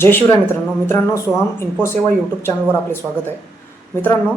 जय शिवराय मित्रांनो. मित्रांनो सोहम इन्फोसेवा यूट्यूब चॅनलवर आपले स्वागत आहे. मित्रांनो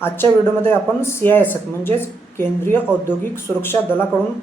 आजच्या व्हिडिओमध्ये आपण सी आय एस एफ म्हणजेच केंद्रीय औद्योगिक सुरक्षा दलाकडून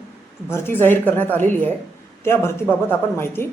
भरती जाहीर करण्यात आलेली आहे. त्या भरतीबाबत आपण माहिती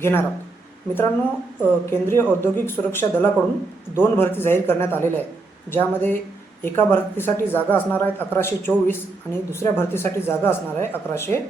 घेणार आहोत. मित्रांनो केंद्रीय औद्योगिक सुरक्षा दलाकडून दोन भरती जाहीर करण्यात आलेल्या आहेत. ज्यामध्ये एका भरतीसाठी जागा असणार आहेत अकराशे चोवीस आणि दुसऱ्या भरतीसाठी जागा असणार आहे अकराशे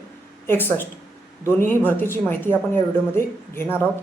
एकसष्ट. दोन्हीही भरतीची माहिती आपण या व्हिडिओमध्ये घेणार आहोत.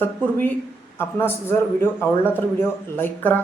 तत्पूर्वी आपणास जर व्हिडिओ आवडला तर व्हिडिओ लाईक करा.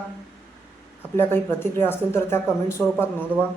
आपल्या काही प्रतिक्रिया असतील तर त्या कमेंट स्वरूपात नोंदवा.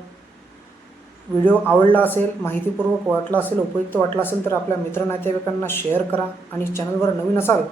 व्हिडिओ आवडला असेल माहितीपूर्वक वाटला असेल उपयुक्त वाटला असेल तर आपल्या मित्र नातेवाईकांना शेअर करा आणि चॅनलवर नवीन असाल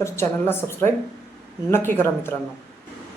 तर चॅनलला सबस्क्राईब नक्की करा मित्रांनो.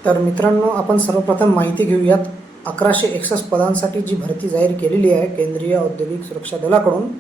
तर मित्रांनो आपण सर्वप्रथम माहिती घेऊयात. अकराशे एकसष्ट पदांसाठी जी भरती जाहीर केलेली आहे केंद्रीय औद्योगिक सुरक्षा दलाकडून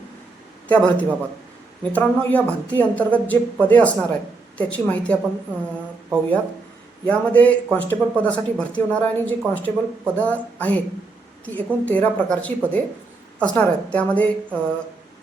त्या भरतीबाबत. मित्रांनो या भक्ती अंतर्गत जे पदे असणार आहेत त्याची माहिती आपण पाहूयात. यामध्ये कॉन्स्टेबल पदासाठी भरती होणार आहे आणि जी कॉन्स्टेबल पदं आहेत ती एकूण तेरा प्रकारची पदे असणार आहेत. त्यामध्ये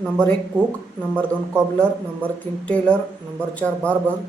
नंबर एक कुक नंबर दोन कॉबलर नंबर तीन टेलर नंबर चार बार्बर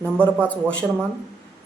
नंबर पाच वॉशरमन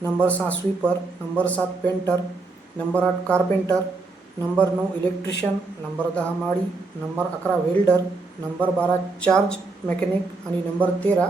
नंबर सहा स्वीपर नंबर सात पेंटर नंबर आठ कारपेंटर नंबर नऊ इलेक्ट्रिशियन नंबर दहा माळी नंबर अकरा वेल्डर नंबर बारा चार्ज मेकॅनिक आणि नंबर तेरा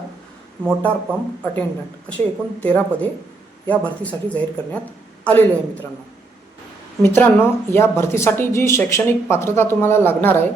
मोटार पंप अटेंडंट असे एकूण तेरा पदे या भरतीसाठी जाहीर करण्यात आलेले आहे मित्रांनो. मित्रांनो या भरतीसाठी जी शैक्षणिक पात्रता तुम्हाला लागणार आहे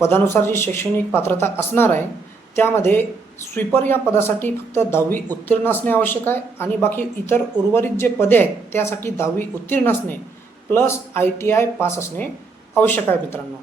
पदानुसार जी शैक्षणिक पात्रता असणार आहे त्यामध्ये स्वीपर या पदासाठी फक्त दहावी उत्तीर्ण असणे आवश्यक आहे आणि बाकी इतर उर्वरित जे पदे आहेत त्यासाठी दहावी उत्तीर्ण असणे plus I T I pass असणे आवश्यक आहे मित्रांनो.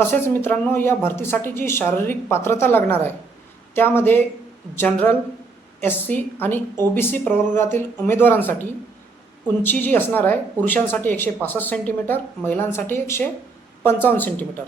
तसेच मित्रांनो या भरतीसाठी जी शारीरिक पात्रता लागणार आहे त्यामध्ये जनरल एस सी आणि ओ बी सी प्रवर्गातील उमेदवारांसाठी उंची जी असणार आहे पुरुषांसाठी एकशे पासष्ट सेंटीमीटर महिलांसाठी एकशे पंचावन्न सेंटीमीटर.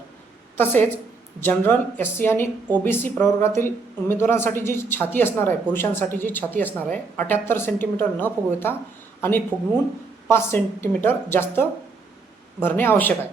तसेच जनरल एस सी आणि ओ बी सी प्रवर्गातील उमेदवारांसाठी जी छाती असणार आहे पुरुषांसाठी जी छाती असणार आहे अठ्याहत्तर सेंटीमीटर न फुगवता आणि फुगवून पाच सेंटीमीटर जास्त भरणे आवश्यक आहे.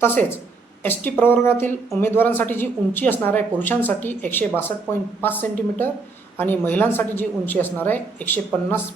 तसेच एस टी प्रवर्गातील उमेदवारांसाठी जी उंची असणार आहे पुरुषांसाठी एकशे बासष्ट पॉईंट पाच सेंटीमीटर आणि महिलांसाठी जी उंची असणार आहे एकशे पन्नास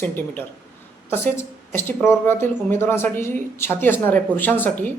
सेंटीमीटर तसेच एस टी प्रवर्गातील उमेदवारांसाठी जी छाती असणार आहे पुरुषांसाठी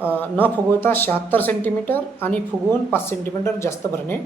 न फुगवता शहात्तर सेंटीमीटर आणि फुगवून पाच सेंटीमीटर जास्त भरणे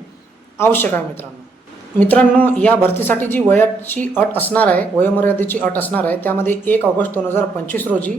आवश्यक आहे मित्रांनो. मित्रांनो या भरतीसाठी जी वयाची अट असणार आहे वयोमर्यादेची अट असणार आहे त्यामध्ये एक ऑगस्ट दोन हजार पंचवीस रोजी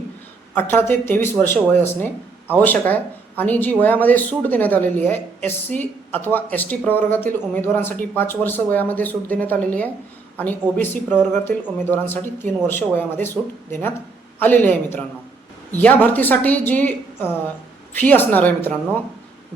अठरा ते तेवीस वर्ष वय असणे आवश्यक आहे. आणि जी वयामध्ये सूट देण्यात आलेली आहे एस सी अथवा एस टी प्रवर्गातील उमेदवारांसाठी पाच वर्ष वयामध्ये सूट देण्यात आलेली आहे आणि ओ बी सी प्रवर्गातील उमेदवारांसाठी तीन वर्ष वयामध्ये सूट देण्यात आलेली आहे मित्रांनो. या भरतीसाठी जी फी असणार आहे मित्रांनो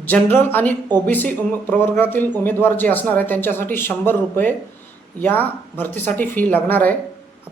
जनरल आणि ओ बी सी उम प्रवर्गातील उमेदवार जे असणार आहे त्यांच्यासाठी शंभर रुपये या भरतीसाठी फी लागणार आहे.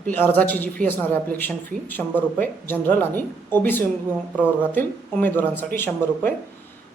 आपली अर्जाची जी फी असणार आहे ॲप्लिकेशन फी शंभर रुपये जनरल आणि ओ बी सी प्रवर्गातील उमेदवारांसाठी शंभर रुपये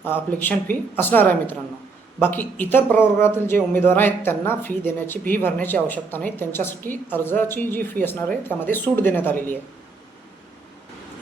ॲप्लिकेशन फी असणार आहे मित्रांनो. बाकी इतर प्रवर्गातील जे उमेदवार आहेत त्यांना फी देण्याची फी भरण्याची आवश्यकता नाही. त्यांच्यासाठी अर्जाची जी फी असणार आहे त्यामध्ये सूट देण्यात आलेली आहे.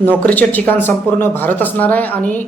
नोकरीचे ठिकाण संपूर्ण भारत असणार आहे आणि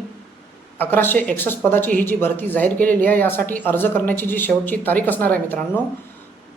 अकराशे एकसष्ट पदाची ही जी भरती जाहीर केलेली आहे यासाठी अर्ज करण्याची जी शेवटची तारीख असणार आहे मित्रांनो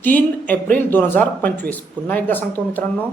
तीन एप्रिल दोन हजार पंचवीस. पुन्हा एकदा सांगतो मित्रांनो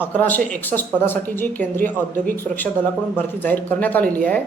अकराशे एकसष्ट पदासाठी जी केंद्रीय औद्योगिक सुरक्षा दलाकडून भरती जाहीर करण्यात आलेली आहे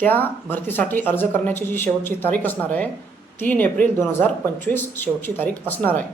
त्या भरतीसाठी अर्ज करण्याची जी शेवटची तारीख असणार आहे तीन एप्रिल दोन हजार पंचवीस शेवटची तारीख असणार आहे.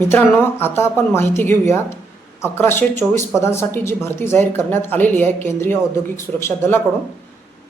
मित्रांनो आता आपण माहिती घेऊयात अकराशे चोवीस पदांसाठी जी भरती जाहीर करण्यात आलेली आहे केंद्रीय औद्योगिक सुरक्षा दलाकडून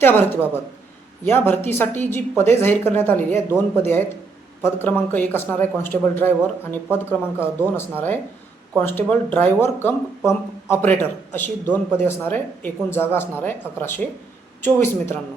त्या भरतीबाबत. या भरतीसाठी जी पदे जाहीर करण्यात आलेली आहे दोन पदे आहेत पद क्रमांक एक असणार आहे कॉन्स्टेबल ड्रायव्हर आणि पद क्रमांक दोन असणार आहे constable driver cum pump operator अशी दोन पदे असणार आहे. एकूण जागा असणार आहे अकराशे चोवीस मित्रांनो.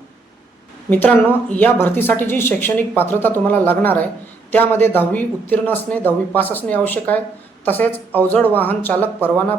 मित्रांनो या भरतीसाठी जी शैक्षणिक पात्रता तुम्हाला लागणार आहे त्यामध्ये दहावी उत्तीर्ण असणे दहावी पास असणे आवश्यक आहे. तसेच अवजड वाहन चालक परवाना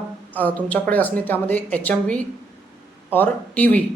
तुमच्याकडे असणे त्यामध्ये एच एम व्ही और टी व्ही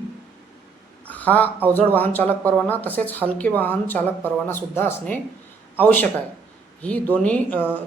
हा अवजड वाहन चालक परवाना तसेच हलके वाहन चालक परवानासुद्धा असणे आवश्यक आहे. ही दोन्ही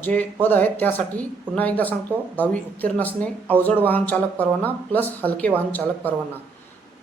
जे पद आहेत त्यासाठी पुन्हा एकदा सांगतो दहावी उत्तीर्ण असणे अवजड वाहन चालक परवाना प्लस हलके वाहन चालक परवाना.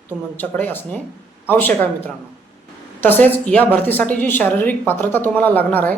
तुमच्याकडे असणे आवश्यक आहे मित्रांनो. तसेच या भरतीसाठी जी शारीरिक पात्रता तुम्हाला लागणार आहे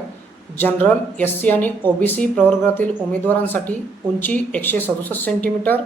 जनरल एस सी आणि ओ बी सी प्रवर्गातील उमेदवारांसाठी उंची एकशे सदुसष्ट सेंटीमीटर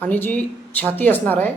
आणि जी छाती असणार आहे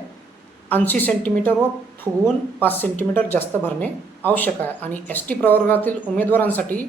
ऐंशी सेंटीमीटर व फुगवून पाच सेंटीमीटर जास्त भरणे आवश्यक आहे. आणि एस टी प्रवर्गातील उमेदवारांसाठी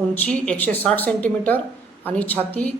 उंची एकशे साठ सेंटीमीटर आणि छाती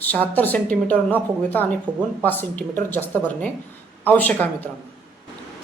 शहात्तर सेंटीमीटर न फुगविता आणि फुगवून पाच सेंटीमीटर जास्त भरणे आवश्यक आहे मित्रांनो.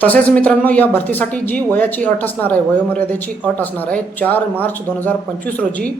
तसेच मित्रांनो या भरतीसाठी जी वयाची अट असणार आहे वयोमर्यादेची अट असणार आहे चार मार्च दोन हजार पंचवीस रोजी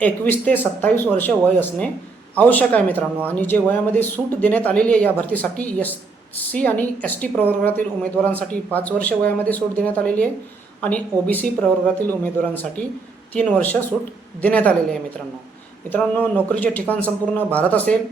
एकवीस ते सत्तावीस वर्ष वय असणे आवश्यक आहे मित्रांनो. आणि जे वयामध्ये सूट देण्यात आलेली आहे या भरतीसाठी एस सी आणि एस टी प्रवर्गातील उमेदवारांसाठी पाच वर्ष वयामध्ये सूट देण्यात आलेली आहे आणि ओ बी सी प्रवर्गातील उमेदवारांसाठी तीन वर्ष सूट देण्यात आलेली आहे मित्रांनो. मित्रांनो नोकरीचे ठिकाण संपूर्ण भारत असेल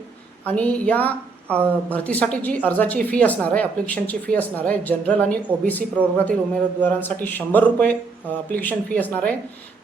आणि या भरतीसाठी जी अर्जाची फी असणार आहे ॲप्लिकेशनची फी असणार आहे जनरल आणि ओ बी सी प्रवर्गातील उमेदवारांसाठी शंभर रुपये ॲप्लिकेशन फी असणार आहे.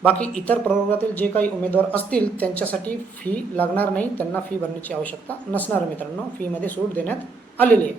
बाकी इतर प्रवर्गातील जे काही उमेदवार असतील त्यांच्यासाठी फी लागणार नाही. त्यांना फी भरण्याची आवश्यकता नसणार आहे मित्रांनो. फीमध्ये सूट देण्यात आलेली आहे.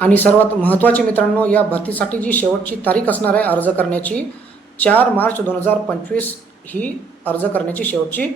आणि सर्वात महत्त्वाचे मित्रांनो या भरतीसाठी जी शेवटची तारीख असणार आहे अर्ज करण्याची चार मार्च दोन हजार पंचवीस ही अर्ज करण्याची शेवटची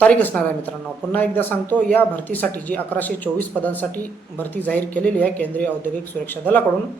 तारीख असणार आहे मित्रांनो. पुन्हा एकदा सांगतो या भरतीसाठी जी अकराशे चोवीस पदांसाठी भरती जाहीर केलेली आहे केंद्रीय औद्योगिक सुरक्षा दलाकडून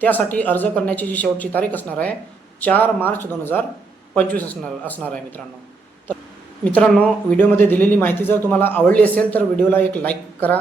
त्यासाठी अर्ज करण्याची जी शेवटची तारीख असणार आहे चार मार्च दोन हजार पंचवीस असणार असणार आहे मित्रांनो. तर मित्रांनो व्हिडिओमध्ये दिलेली माहिती जर तुम्हाला आवडली असेल तर व्हिडिओला एक लाईक करा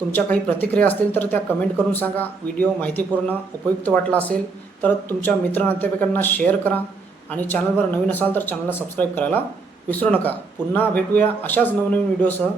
तुमच्या काही प्रतिक्रिया असतील तर त्या कमेंट करून सांगा. व्हिडिओ माहितीपूर्ण उपयुक्त वाटला असेल तर तुमच्या मित्र नातेवाईकांना शेअर करा आणि चॅनलवर नवीन असाल तर चॅनलला सबस्क्राईब करायला विसरू नका. पुन्हा भेटूया अशाच नवनवीन व्हिडिओसह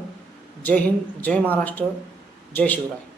जय हिंद जय महाराष्ट्र जय शिवराय.